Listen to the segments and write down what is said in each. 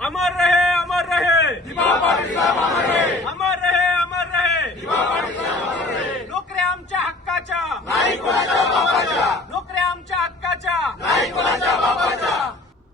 अमर रहे अमर रहे। अमर रहे। अमर रहे नोकऱ्या आमच्या हक्काच्या। नोकऱ्या आमच्या हक्काच्या।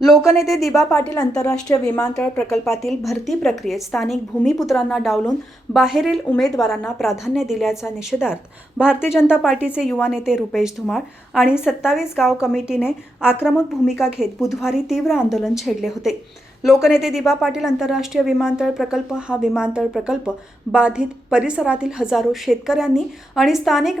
लोकनेते दिबा पाटील आंतरराष्ट्रीय विमानतळ प्रकल्पातील भरती प्रक्रियेत स्थानिक भूमिपुत्रांना डावलून बाहेरील उमेदवारांना प्राधान्य दिल्याच्या निषेधार्थ भारतीय जनता पार्टीचे युवा नेते रुपेश धुमाळ आणि सत्तावीस गाव कमिटीने आक्रमक भूमिका घेत बुधवारी तीव्र आंदोलन छेडले होते. लोकनेते दिबा पाटील आंतरराष्ट्रीय विमानतळ प्रकल्प हा विमानतळ प्रकल्प बाधित परिसरातील हजारो शेतकऱ्यांनी आणि स्थानिक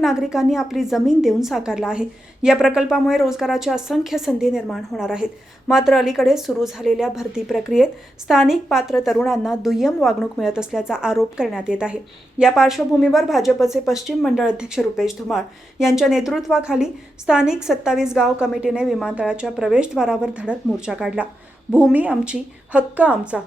नागरिकांनी आपली जमीन देऊन साकारला आहे. या प्रकल्पामुळे रोजगाराच्या असंख्य संधी निर्माण होणार आहेत. मात्र अलीकडे सुरू झालेल्या भरती प्रक्रियेत स्थानिक पात्र तरुणांना दुय्यम वागणूक मिळत असल्याचा आरोप करण्यात येत आहे. या पार्श्वभूमीवर भाजपचे पश्चिम मंडळ अध्यक्ष रुपेश धुमाळ यांच्या नेतृत्वाखाली स्थानिक सत्तावीस गाव कमिटीने विमानतळाच्या प्रवेशद्वारावर धडक मोर्चा काढला. भूमी आमची हक्क आमचा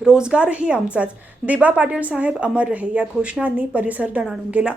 रोजगारही आमचाच. दिबा पाटील साहेब अमर रहे या घोषणांनी परिसर दणाणून गेला.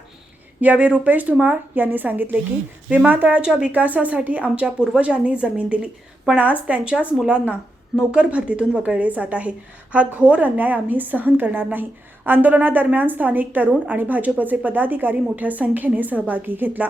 यावेळी रुपेश धुमाळ यांनी सांगितले की विमानतळाच्या विकासासाठी आमच्या पूर्वजांनी जमीन दिली पण आज त्यांच्याच मुलांना नोकर भरतीतून वगळले जात आहे. हा घोर अन्याय आम्ही सहन करणार नाही. आंदोलनादरम्यान स्थानिक तरुण आणि भाजपचे पदाधिकारी मोठ्या संख्येने सहभागी घेतला.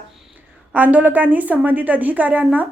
आंदोलकांनी संबंधित अधिकाऱ्यांना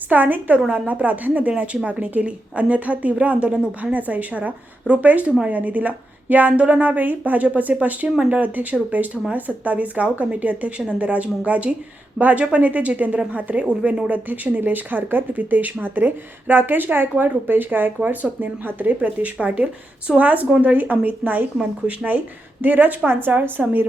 स्थानिक तरुणांना प्राधान्य देण्याची मागणी केली. अन्यथा तीव्र आंदोलन उभारण्याचा इशारा रुपेश धुमाळ यांनी दिला. या आंदोलनावेळी भाजपचे पश्चिम मंडळ अध्यक्ष रुपेश धुमाळ सत्तावीस गाव कमिटी अध्यक्ष नंदराज मुंगाजी भाजप नेते जितेंद्र म्हात्रे उर्वे नोड अध्यक्ष निलेश खारकर रितेश म्हात्रे राकेश गायकवाड रुपेश गायकवाड स्वप्नील म्हात्रे प्रतीश पाटील सुहास गोंधळी अमित नाईक मनखुश नाईक धीरज पांचाळ समीर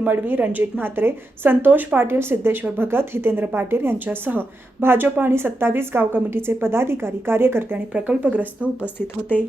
मडवी रणजित म्हात्रे संतोष पाटील सिद्धेश्वर भगत हितेंद्र पाटील यांच्यासह भाजप आणि सत्तावीस गाव कमिटीचे पदाधिकारी कार्यकर्ते आणि प्रकल्पग्रस्त उपस्थित होते.